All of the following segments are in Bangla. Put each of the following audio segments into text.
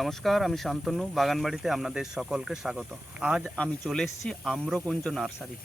নমস্কার, আমি শান্তনু, বাগানবাড়িতে আপনাদের সকলকে স্বাগত। আজ আমি চলে এসেছি আম্রকুঞ্জ নার্সারি।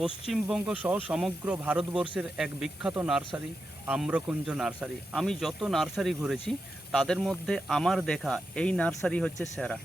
পশ্চিমবঙ্গ সহ সমগ্র ভারতবর্ষের এক বিখ্যাত নার্সারি, আম্রকুঞ্জ নার্সারি। আমি যত নার্সারি ঘুরেছি, তাদের মধ্যে আমার দেখা এই নার্সারি হচ্ছে সেরা।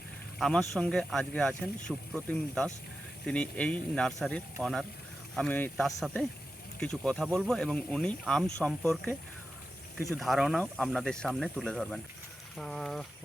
আমার সঙ্গে আজকে আছেন সুপ্রতিম দাস। তিনি এই নার্সারির অনার আমি তার সাথে কিছু কথা বলব এবং উনি আম সম্পর্কে কিছু ধারণাও আপনাদের সামনে তুলে ধরবেন।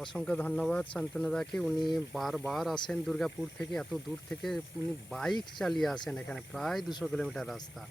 অসংখ্য ধন্যবাদ শান্তনুদাকে উনি বারবার আসেন দুর্গাপুর থেকে, এত দূর থেকে। উনি বাইক চালিয়ে আসেন এখানে, প্রায় দুশো কিলোমিটার রাস্তা।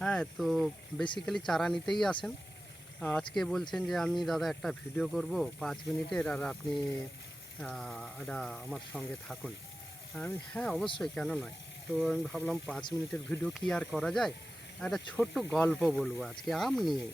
হ্যাঁ তো বেসিক্যালি চারা নিতেই আসেন। আজকে বলছেন যে, আমি দাদা একটা ভিডিও করব, পাঁচ মিনিটের, আর আপনি এটা আমার সঙ্গে থাকুন। আমি হ্যাঁ অবশ্যই, কেন নয়? তো আমি ভাবলাম, পাঁচ মিনিটের ভিডিও কি আর করা যায়? একটা ছোট্ট গল্প বলব আজকে, আম নিয়ে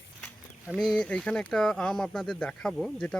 আমি এইখানে একটা আম আপনাদের দেখাবো, যেটা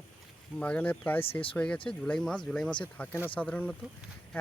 বাগানে প্রায় শেষ হয়ে গেছে, জুলাই মাস। জুলাই মাসে থাকে না সাধারণত।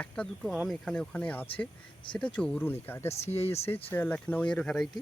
একটা দুটো আম এখানে ওখানে আছে। সেটা হচ্ছে অরুণিকা। এটা সিআইএসএইচ লখনৌ এর ভ্যারাইটি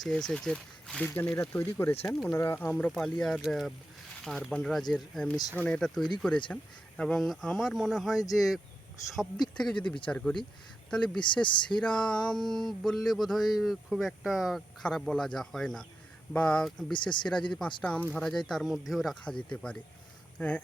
সিআইএসএইচ এর বিজ্ঞানীরা তৈরি করেছেন। ওনারা আম্রপালি আর আর বনরাজের মিশ্রণে এটা তৈরি করেছেন। এবং আমার মনে হয় যে সব দিক থেকে যদি বিচার করি, তাহলে বিশ্বের সেরা আম বললে বোধহয় খুব একটা খারাপ বলা যা হয় না। বা বিশ্বের সেরা যদি পাঁচটা আম ধরা যায়, তার মধ্যেও রাখা যেতে পারে।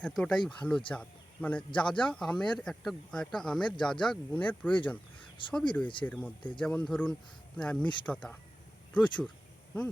এতটাই ভালো জাত। মানে যা যা আমের একটা একটা আমের যা যা গুণের প্রয়োজন, সবই রয়েছে এর মধ্যে। যেমন ধরুন মিষ্টতা প্রচুর, হুম?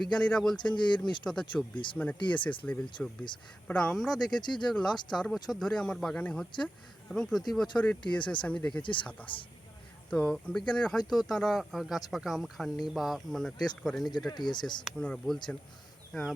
বিজ্ঞানীরা বলছেন যে এর মিষ্টতা চব্বিশ মানে টিএসএস লেভেল চব্বিশ। বাট আমরা দেখেছি যে লাস্ট চার বছর ধরে আমার বাগানে হচ্ছে এবং প্রতি বছর এর টিএসএস আমি দেখেছি সাতাশ। তো বিজ্ঞানীরা হয়তো তারা গাছ পাকা আম খাননি বা মানে টেস্ট করেনি, যেটা টিএসএস ওনারা বলছেন।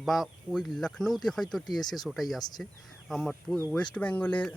বা ওই লখনৌতে হয়তো টিএসএস ওটাই আসছে। আমার ওয়েস্ট বেঙ্গলে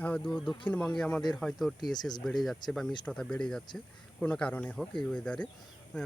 দক্ষিণবঙ্গে আমাদের হয়তো টিএসএস বেড়ে যাচ্ছে বা মিষ্টতা বেড়ে যাচ্ছে, কোনো কারণে হোক এই ওয়েদারে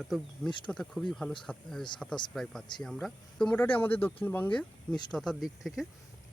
তো মিষ্টতা খুবই ভালো সাত- সাতাশ প্রায় পাচ্ছি আমরা। তো মোটামুটি আমাদের দক্ষিণবঙ্গে মিষ্টতার দিক থেকে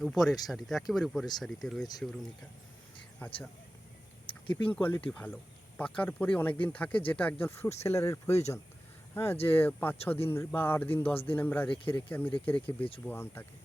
উপরের সারিতে, একেবারে উপরের সারিতে রয়েছে অরুণিকা। আচ্ছা কিপিং কোয়ালিটি ভালো। পাকার পরে অনেক দিন থাকে, যেটা একজন ফ্রুট সেলারের প্রয়োজন। হ্যাঁ যে পাঁচ, ছ দিন বা আট দিন, দশ দিন আমরা রেখে রেখে, আমি রেখে রেখে বেচবো আমটাকে।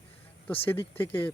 তো সেদিক থেকে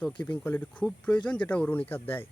তো কিপিং কোয়ালিটি খুব প্রয়োজন, যেটা অরুণিকা দেয়।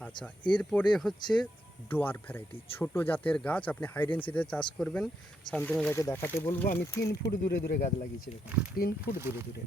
আচ্ছা এরপরে হচ্ছে ডোয়ার ভ্যারাইটি। ছোট জাতের গাছ, আপনি হাইডেন্সিতে চাষ করবেন। শান্তনুদাকে দেখাতে বলব, আমি তিন ফুট দূরে দূরে গাছ লাগিয়েছি, দেখুন। তিন ফুট দূরে দূরে।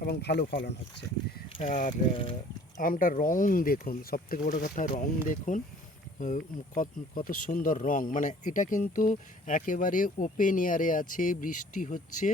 এবং ভালো ফলন হচ্ছে। আর আমটার রং দেখুন, সবথেকে বড় কথা রং দেখুন। কত কত সুন্দর রং। মানে এটা কিন্তু একেবারে ওপেন এয়ারে আছে, বৃষ্টি হচ্ছে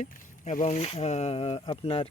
এবং আপনার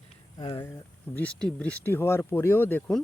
বৃষ্টি বৃষ্টি হওয়ার পরেও দেখুন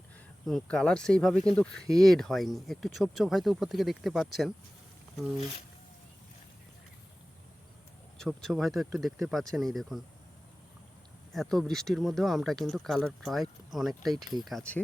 কালার সেইভাবে কিন্তু ফেড হয়নি। একটু ছোপ ছোপ হয়তো উপর থেকে দেখতে পাচ্ছেন। ছোপ ছোপ হয়তো একটু দেখতে পাচ্ছেন এই দেখুন। এত বৃষ্টির মধ্যেও আমটা কিন্তু কালার প্রায় অনেকটাই ঠিক আছে।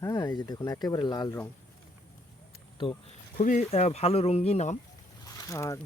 হ্যাঁ এই যে দেখুন, একেবারে লাল রং। তো খুবই ভালো রঙিন আম।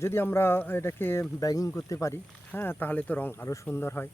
যদি আমরা এটাকে ব্যাগিং করতে পারি হ্যাঁ তাহলে তো রং আরও সুন্দর হয়।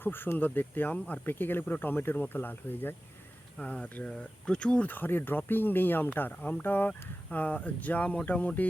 খুব সুন্দর দেখতে আম, আর পেকে গেলে পুরো টমেটোর মতো লাল হয়ে যায়। আর প্রচুর ধরে ড্রপিং নেই আমটার। আমটা যা মোটামুটি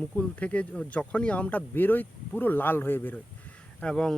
মুকুল থেকে যখনই আমটা বেরোয়, পুরো লাল হয়ে বেরোয়। এবং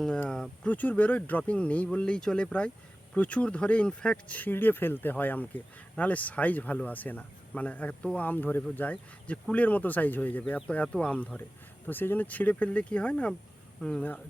প্রচুর বেরোয় ড্রপিং নেই বললেই চলে প্রায়। প্রচুর ধরে ইনফ্যাক্ট ছিঁড়ে ফেলতে হয় আমকে। নাহলে সাইজ ভালো আসে না। মানে এত আম ধরে যায় যে কুলের মতো সাইজ হয়ে যাবে, এত এত আম ধরে। তো সেই জন্য ছিঁড়ে ফেললে কি হয় না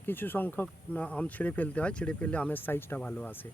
কিছু সংখ্যক আম ছিঁড়ে ফেলতে হয়, ছিঁড়ে ফেললে আমের সাইজটা ভালো আসে।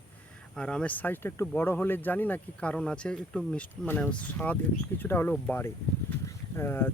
আর আমের সাইজটা একটু বড় হলে জানি না কি কারণ আছে, একটু মিষ্টি মানে স্বাদ কিছুটা হলেও বাড়ে।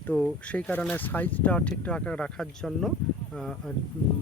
তো সেই কারণে সাইজটা ঠিকঠাক রাখার জন্য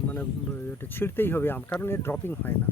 মানে ছিঁড়তেই হবে আম, কারণ এর ড্রপিং হয় না।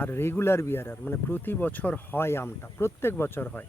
আর রেগুলার বিয়ারার মানে প্রতি বছর হয় আমটা, প্রত্যেক বছর হয়।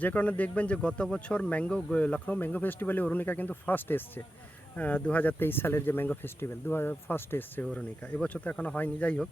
যে কারণে দেখবেন যে গত বছর ম্যাঙ্গো লখনৌ ম্যাঙ্গো ফেস্টিভ্যালে অরুণিকা কিন্তু ফার্স্ট এসছে। দু হাজার তেইশ সালের যে ম্যাঙ্গো ফেস্টিভ্যাল দু হাজার ফার্স্ট এসছে অরুণিকা। এবছর তো এখনও হয়নি, যাই হোক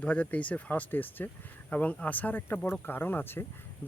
দু হাজার তেইশে ফার্স্ট এসছে। এবং আসার একটা বড় কারণ আছে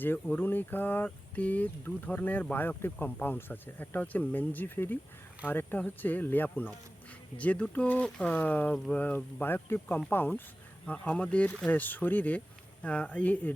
যে অরুণিকাতে দু ধরনের বায়োঅ্যাক্টিভ কম্পাউন্ডস আছে। একটা হচ্ছে মেনজিফেরি আর একটা হচ্ছে লেয়াপুনম যে দুটো বায়োঅ্যাক্টিভ কম্পাউন্ডস আমাদের শরীরে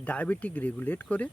ডায়াবেটিক রেগুলেট করে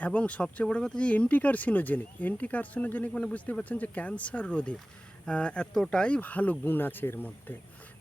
এবং সবচেয়ে বড় কথা যে অ্যান্টিকার্সিনোজেনিক এন্টিকার্সিনোজেনিক মানে বুঝতে পারছেন যে ক্যান্সার রোধে এতটাই ভালো গুণ আছে এর মধ্যে।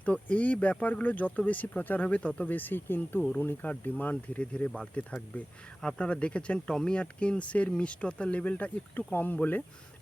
তো এই ব্যাপারগুলো যত বেশি প্রচার হবে, তত বেশি কিন্তু অরুণিকার ডিমান্ড ধীরে ধীরে বাড়তে থাকবে। আপনারা দেখেছেন টমি অ্যাটকিন্সের মিষ্টতার লেভেলটা একটু কম বলে,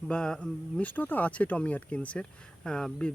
বা মিষ্টতা আছে টমি অ্যাটকিন্সের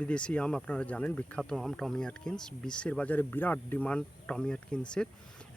বিদেশি আম আপনারা জানেন, বিখ্যাত আম টমি অ্যাটকিন্স বিশ্বের বাজারে বিরাট ডিমান্ড টমি অ্যাটকিন্সের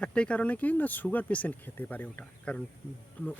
একটাই কারণে কি না, সুগার পেশেন্ট খেতে পারে ওটা। কারণ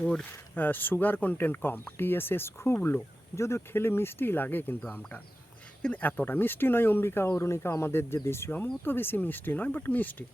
ওর সুগার কন্টেন্ট কম টিএসএস খুব লো যদিও খেলে মিষ্টি লাগে কিন্তু আমটা। কিন্তু এতটা মিষ্টি নয় অম্বিকা, অরুণিকা আমাদের যে দেশীয় আম অত বেশি মিষ্টি নয় বাট মিষ্টি।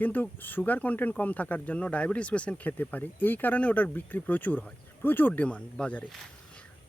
কিন্তু সুগার কন্টেন্ট কম থাকার জন্য ডায়াবেটিস পেশেন্ট খেতে পারে, এই কারণে ওটার বিক্রি প্রচুর হয়, প্রচুর ডিমান্ড বাজারে।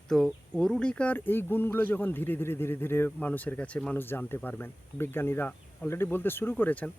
তো অরুণিকার এই গুণগুলো যখন ধীরে ধীরে ধীরে ধীরে মানুষের কাছে মানুষ জানতে পারবেন, বিজ্ঞানীরা অলরেডি বলতে শুরু করেছেন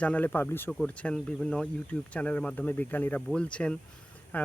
জানালে পাবলিশও করছেন, বিভিন্ন ইউটিউব চ্যানেলের মাধ্যমে বিজ্ঞানীরা বলছেন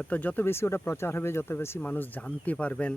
তো যত বেশি ওটা প্রচার হবে, যত বেশি মানুষ জানতে পারবেন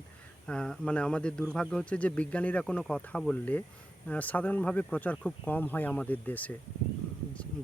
মানে আমাদের দুর্ভাগ্য হচ্ছে যে বিজ্ঞানীরা কোনো কথা বললে সাধারণভাবে প্রচার খুব কম হয় আমাদের দেশে।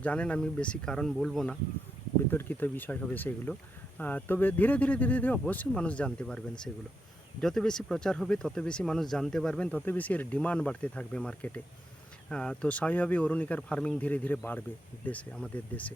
জানেন আমি বেশি কারণ বলব না, বিতর্কিত বিষয় হবে সেগুলো। তবে ধীরে ধীরে ধীরে ধীরে অবশ্যই মানুষ জানতে পারবেন সেগুলো। যত বেশি প্রচার হবে, তত বেশি মানুষ জানতে পারবেন, তত বেশি এর ডিমান্ড বাড়তে থাকবে মার্কেটে। তো স্বাভাবিক অরুণিকার ফার্মিং ধীরে ধীরে বাড়বে দেশে, আমাদের দেশে।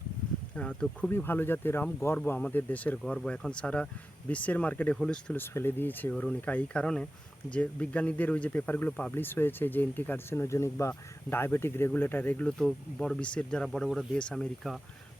তো খুবই ভালো জাতের আম, গর্ব, আমাদের দেশের গর্ব। এখন সারা বিশ্বের মার্কেটে হুলুস থুলুস ফেলে দিয়েছে অরুণিকা। এই কারণে যে বিজ্ঞানীদের ওই যে পেপারগুলো পাবলিশ হয়েছে, যে এন্টি কার্সিনোজেনিক বা ডায়াবেটিক রেগুলেটর এগুলো তো বড় বিশ্বের যারা বড় বড় দেশ, আমেরিকা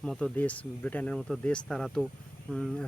মতো দেশ, ব্রিটেনের মতো দেশ, তারা তো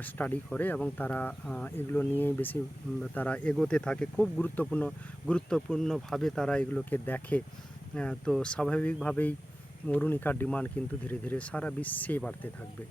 স্টাডি করে এবং তারা এগুলো নিয়ে বেশি তারা এগোতে থাকে। খুব গুরুত্বপূর্ণ, গুরুত্বপূর্ণভাবে তারা এগুলোকে দেখে। তো স্বাভাবিকভাবেই অরুণিকার ডিমান্ড কিন্তু ধীরে ধীরে সারা বিশ্বেই বাড়তে থাকবে।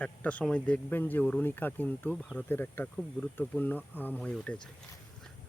একটা সময় দেখবেন যে অরুণিকা কিন্তু ভারতের একটা খুব গুরুত্বপূর্ণ আম হয়ে উঠেছে।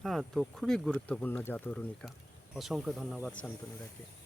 হ্যাঁ তো খুবই গুরুত্বপূর্ণ জাত অরুণিকা। অসংখ্য ধন্যবাদ শান্তনুরাকে